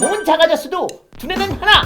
몸은 작아졌어도 두뇌는 하나.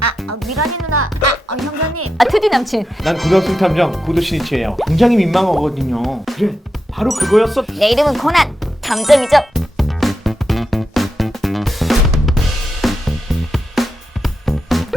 아, 아 미란이 누나, 아, 형사님. 아 트디 남친 난 고등학생 탐정 고도신이치예요. 굉장히 민망하거든요. 그래, 바로 그거였어. 내 이름은 코난, 탐정이죠.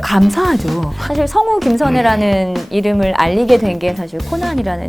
감사하죠. 사실 성우 김선혜라는 이름을 알리게 된 게 사실 코난이라는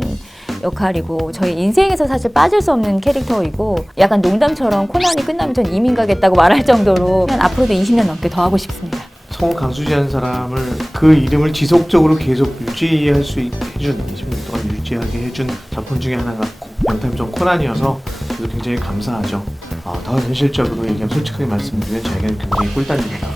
역할이고 저희 인생에서 사실 빠질 수 없는 캐릭터이고 약간 농담처럼 코난이 끝나면 전 이민 가겠다고 말할 정도로 그냥 앞으로도 20년 넘게 더 하고 싶습니다. 성우 강수지한 사람을 그 이름을 지속적으로 계속 유지할 수 있게 해준 20년 동안 유지하게 해준 작품 중에 하나가 명탐정 코난이어서 저도 굉장히 감사하죠. 아, 더 현실적으로 얘기하면 솔직하게 말씀드리면 저에게는 굉장히 꿀단입니다.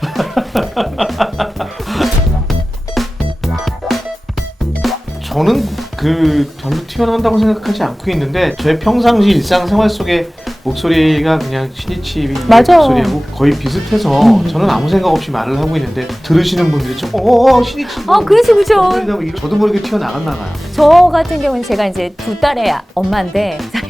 저는 그 별로 튀어나온다고 생각하지 않고 있는데 저의 평상시 일상생활 속에 목소리가 그냥 신이치 맞아. 목소리하고 거의 비슷해서 저는 아무 생각 없이 말을 하고 있는데 들으시는 분들이 좀 어어 신이치 아 그렇지 그렇죠. 목소리다 뭐 이러- 저도 모르게 튀어나갔나 봐요 저 같은 경우는 제가 이제 두 딸의 엄마인데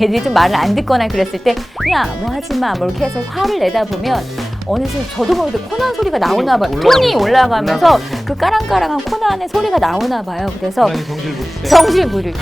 애들이 좀 말을 안 듣거나 그랬을 때 야 뭐 하지 마뭐 이렇게 해서 화를 내다 보면 어느새 저도 모르게 코난 소리가 나오나 봐요. 올라가면서, 톤이 올라가면서 올라가면서. 그 까랑까랑한 코난의 소리가 나오나 봐요. 그래서 성질 부릴 때. 성질 부릴 때.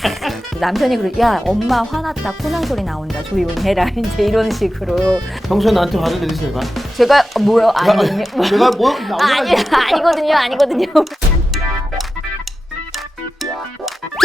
남편이 그래 야 엄마 화났다. 코난 소리 나온다. 조용히 해라. 이제 이런 식으로. 평소에 나한테 화를 내리세요 봐 제가 어, 뭐요? 아니거든요. 내가 뭐 아니 아니거든요. 아니거든요.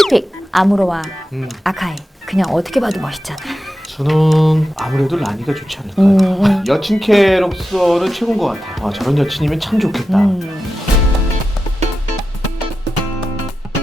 티픽 아무로와 음, 아카이. 그냥 어떻게 봐도 멋있잖아. 저는 아무래도 라니가 좋지 않을까 음, 음. 여친캐로서는 최고인 것 같아요 아, 저런 여친이면 참 좋겠다 음.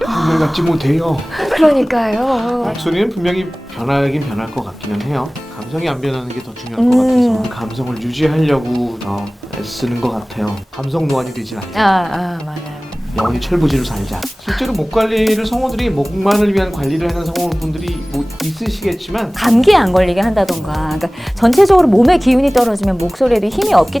한결 같지 못해요 그러니까요. 목소리는 분명히 변하긴 변할 것 같기는 해요. 감성이 안 변하는 게 더 중요할 것 음. 같아서 그 감성을 유지하려고 더 애쓰는 것 같아요. 감성 노안이 되진 않자. 아, 아 맞아요. 영원히 철부지로 살자. 실제로 목 관리를 성우들이 목만을 위한 관리를 하는 성우분들이 뭐 있으시겠지만 감기에 안 걸리게 한다던가. 그러니까 전체적으로 몸의 기운이 떨어지면 목소리에도 힘이 없기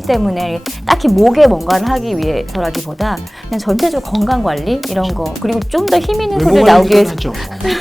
때문에 딱히 목에 뭔가를 하기 위해서라기보다 그냥 전체적으로 건강 관리 이런 거 그리고 좀 더 힘 있는 소리를 외모 나오기 위해서 하죠. 어,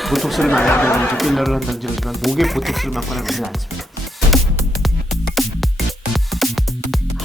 보톡스를 많이 한다든지 필러를 한다든지 하지만 목에 보톡스를 맞거나 그러진 않습니다.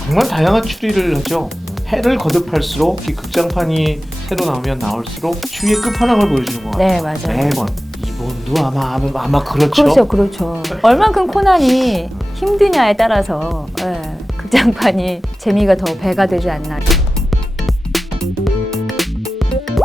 정말 다양한 추리를 하죠. 해를 거듭할수록 이 극장판이 새로 나오면 나올수록 추위의 끝판왕을 보여주는 것 같아요. 네 맞아요. 매번 이번도 아마 아마, 아마 그렇죠. 그렇죠, 그렇죠. 얼만큼 코난이 힘드냐에 따라서 예, 극장판이 재미가 더 배가 되지 않나.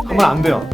하면 안 돼요.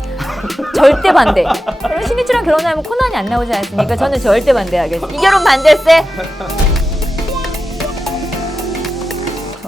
절대 반대. 그럼 신이치랑 결혼하면 코난이 안 나오지 않습니까? 저는 절대 반대하겠습니다. 이 결혼 반대세?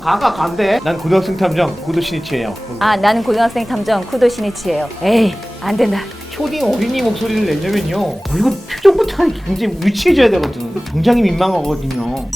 가가 간대. 난 고등학생 탐정 구도 신이치예요. 아 나는 고등학생 탐정 쿠도 신이치예요. 에이 안 된다. 초딩 어린이 목소리를 내려면요. 어, 이거 표정부터 굉장히 유치해져야 되거든. 굉장히 민망하거든요.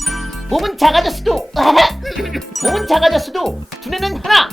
몸은 작아졌어도 몸은 작아졌어도 두뇌는 하나.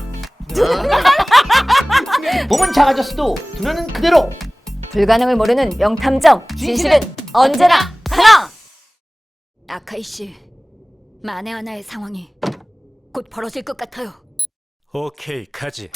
몸은 작아졌어도 두뇌는 그대로. 불가능을 모르는 명탐정 진실은 언제나 하나. 아카이 씨 만에 하나의 상황이 곧 벌어질 것 같아요. 오케이 가지.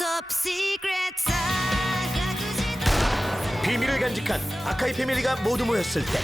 비밀을 간직한 아카이 패밀리가 모두 모였을 때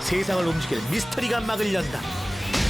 세상을 움직일 미스터리가 막을 연다.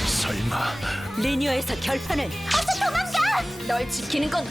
설마. 리니어에서 결판을 어서 도망가! 널 지키는 건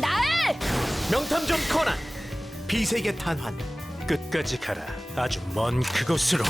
나를! 명탐정 코난 비세계 탄환. 끝까지 가라. 아주 먼 그곳으로